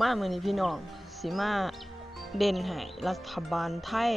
มาเมื้อนี้พี่น้องสิมาเด่นให้รัฐบาลไทย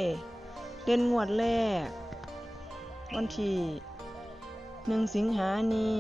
เด่นงวดแรก วันที่1สิงหานี้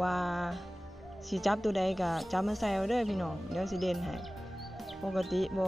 ว่าสิจับตัวใดก็จับมาใส่เอาเด้อพี่น้องเดี๋ยวสิเด่นให้ปกติบ่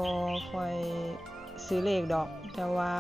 ค่อยซื้อเลขดอก แต่ว่า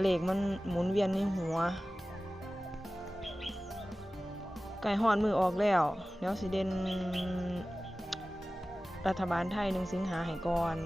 เลขมันหมุนเวียนในหัวไก่ฮอดมือออกแล้ว เดี๋ยวสิเด่น รัฐบาลไทยหนึ่งสิงหาให้ก่อน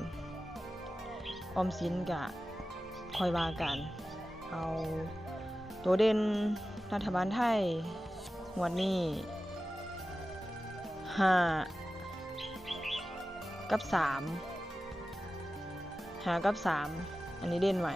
ออมสินกะคอยว่ากัน เอาตัวเด่นรัฐบาลไทยงวดนี้ห้ากับสามหากับสามอันนี้เด่นไว้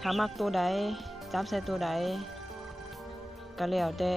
ถ้ามักตัวใดจับใส่ตัวใดก็แล้วแต่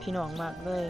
พี่น้องมากเลย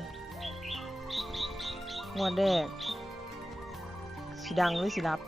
งวดแรก สิดังหรือสิรับ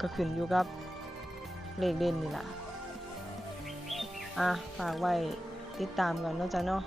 ก็ขึ้นอยู่กับเลขเด่นนี่ล่ะ อะฝากไว้ติดตามกันเนาะจ๊ะเนาะ